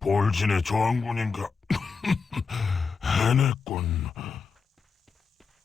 볼진의 저항군인가? 해냈군.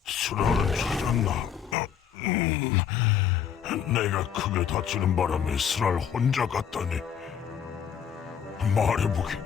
스라를 찾았나? 음, 내가 크게 다치는 바람에 스라를 혼자 갔다니. 말해보게.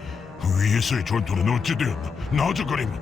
위에서의 전투는 어찌 되었나? 나즈그림은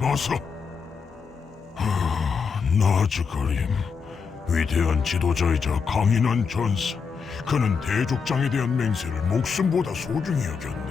어서. 하, 나즈그림. 위대한 지도자이자 강인한 전사. 그는 대족장에 대한 맹세를 목숨보다 소중히 여겼네.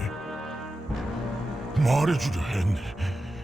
말해주려 했네.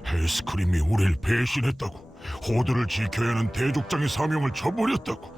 헬스크림이 우리를 배신했다고. 호드를 지켜야 하는 대족장의 사명을 저버렸다고.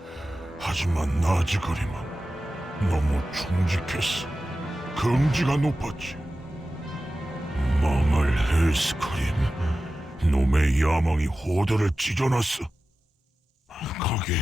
하지만 나즈그림은 너무 충직했어. 금지가 높았지. 망할 헬스크림. 놈의 야망이 호드를 찢어놨어. 거기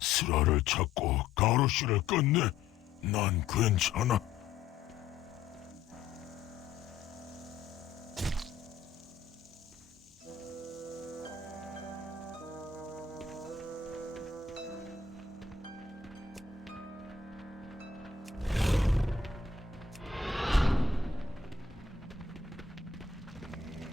스라를 찾고 가로씨를 끝내. 난 괜찮아.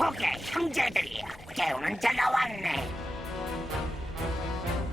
보게 형제들이여 깨우는 자가 왔네.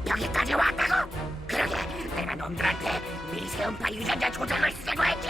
여기까지 왔다고? 그러게 내가 놈들한테 미세음파 유전자 조작을 쓰고 했지.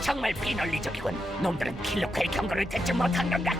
정말 비논리적이군. 놈들은 킬로크의 경고를 듣지 못한 건가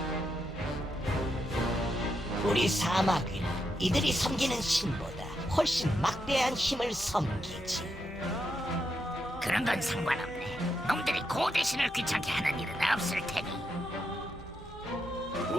우리 사마귀는 이들이 섬기는 신보다 훨씬 막대한 힘을 섬기지. 그런 건 상관없네. 놈들이 고대신을 귀찮게 하는 일은 없을 테니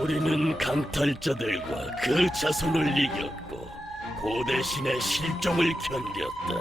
우리는 강탈자들과 그 자손을 이겼고 고대 신의 실종을 견뎠다.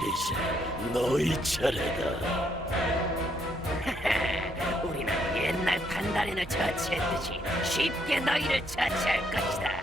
이제 너희 차례다. 우리는 옛날 판단인을 처치했듯이 쉽게 너희를 처치할 것이다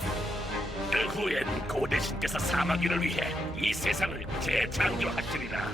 그 후엔 고대 신께서 사마귀를 위해 이 세상을 재창조하시리라.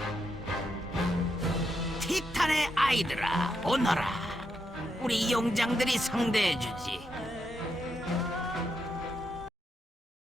티탄의 아이들아 오너라 우리 용장들이 상대해주지.